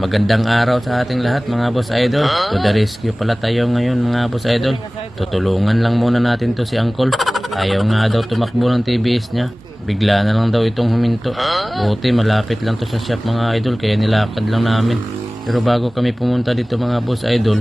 Magandang araw sa ating lahat mga boss idol. To the rescue pala tayo ngayon mga boss idol. Tutulungan lang muna natin to si Uncle. Ayaw nga daw tumakbo ng TBS niya. Bigla na lang daw itong huminto. Buti malapit lang to sa shop mga idol kaya nilakad lang namin. Pero bago kami pumunta dito mga boss idol,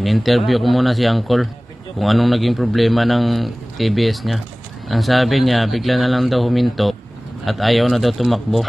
in-interview ko muna si Uncle kung anong naging problema ng TBS niya. Ang sabi niya, bigla na lang daw huminto at ayaw na daw tumakbo.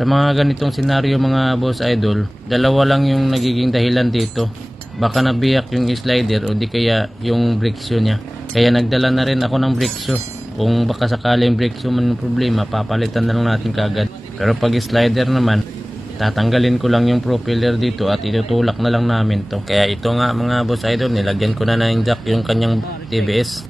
Sa mga ganitong senaryo mga boss idol, dalawa lang yung nagiging dahilan dito. Baka nabiyak yung slider o di kaya yung brake shoe niya. Kaya nagdala na rin ako ng brake shoe. Kung baka sakaling brake shoe man yung problema, papalitan na lang natin kagad. Pero pag slider naman, tatanggalin ko lang yung propeller dito at itutulak na lang namin to. Kaya ito nga mga boss idol, nilagyan ko na ng jack yung kanyang TBS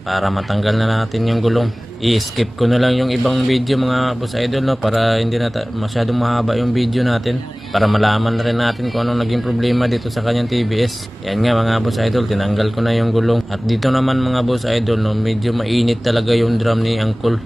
para matanggal na natin yung gulong. I-skip ko na lang yung ibang video mga boss idol no para hindi na masyadong mahaba yung video natin para malaman na rin natin kung anong naging problema dito sa kanyang TBS. Yan nga mga boss idol, tinanggal ko na yung gulong. At dito naman mga boss idol no, medyo mainit talaga yung drum ni Uncle.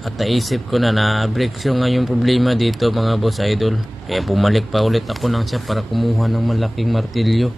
At naisip ko na na break shoe nga yung problema dito mga boss idol. Kaya pumalik pa ulit ako ng siya para kumuha ng malaking martilyo.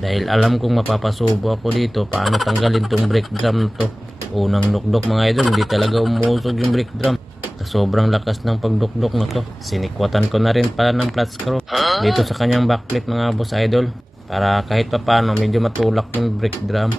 Dahil alam kong mapapasubo ako dito paano tanggalin tong brake drum to. Unang nukdok mga idol, hindi talaga umusog yung brake drum. Sa sobrang lakas ng pagdukdok na to. Sinikwatan ko na rin pala ng flat screw dito sa kanyang backplate mga boss idol. Para kahit pa paano medyo matulak yung brake drum.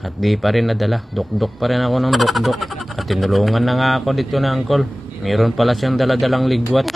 At di pa rin nadala. Dukdok pa rin ako ng dukdok. At tinulungan na nga ako dito na uncle. Meron pala siyang daladalang ligwat.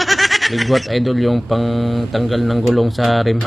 Ligwat idol yung pang tanggal ng gulong sa rim.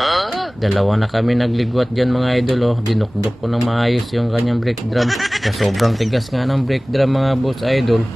Dalawa na kami nagligwat dyan mga idol oh. Dinukdok ko ng maayos yung kanyang brake drum. Sa sobrang tigas nga ng brake drum mga boss idol.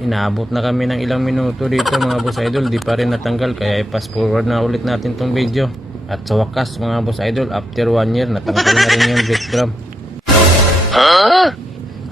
Inaabot na kami ng ilang minuto dito mga boss idol. Di pa rin natanggal kaya i-fast forward na ulit natin tong video. At sa wakas mga boss idol, after one year natanggal na rin yung brake drum.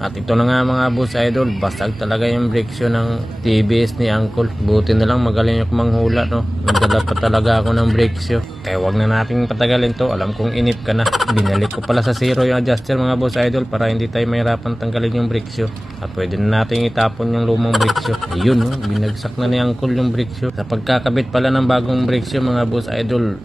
At ito na nga mga boss idol, basag talaga yung brake shoe ng TBS ni Uncle. Buti na lang magaling ako manghula no. Nagdala pa talaga ako ng brake shoe. Kaya wag na nating patagalin to, alam kong inip ka na. Binalik ko pala sa zero yung adjuster mga boss idol para hindi tayo mahirapan tanggalin yung brake shoe. At pwede na nating itapon yung lumang brake shoe. Ayun no, binagsak na ni Uncle yung brake shoe. Sa pagkakabit pala ng bagong brake shoe mga boss idol,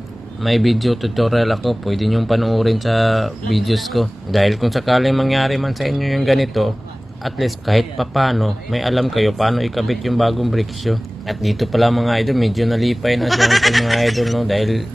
may video tutorial ako, pwede nyo panoorin sa videos ko. Dahil kung sakaling mangyari man sa inyo yung ganito, at least kahit papano, may alam kayo paano ikabit yung bagong shoe. At dito pala mga idol, medyo nalipay na siya ang mga idol no, dahil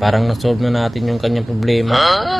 parang nasolve na natin yung kanyang problema.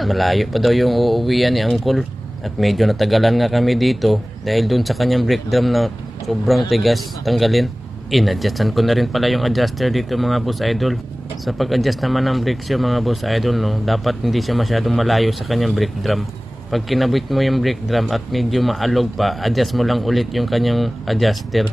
Malayo pa daw yung uuwian ni Uncle. At medyo natagalan nga kami dito dahil dun sa kanyang brake drum na sobrang tigas tanggalin. Inadjustan ko na rin pala yung adjuster dito mga boss idol. Sa pag-adjust naman ng brake shoe mga boss idol no, dapat hindi siya masyadong malayo sa kanyang brake drum. Pag kinabit mo yung brake drum at medyo maalog pa, adjust mo lang ulit yung kanyang adjuster.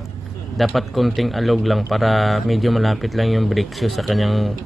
Dapat konting alog lang para medyo malapit lang yung brake shoe sa kanyang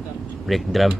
brake drum.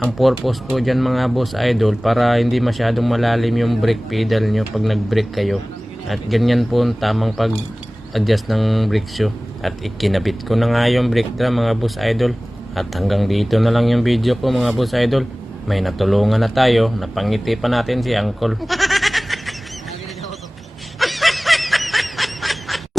Ang purpose po dyan mga boss idol para hindi masyadong malalim yung brake pedal nyo pag nag-brake kayo. At ganyan po ang tamang pag-adjust ng brake shoe. At ikinabit ko na nga yung brake drum mga boss idol. At hanggang dito na lang yung video ko mga boss idol. May natulungan na tayo, napangiti pa natin si Uncle.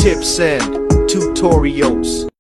tips and tutorials.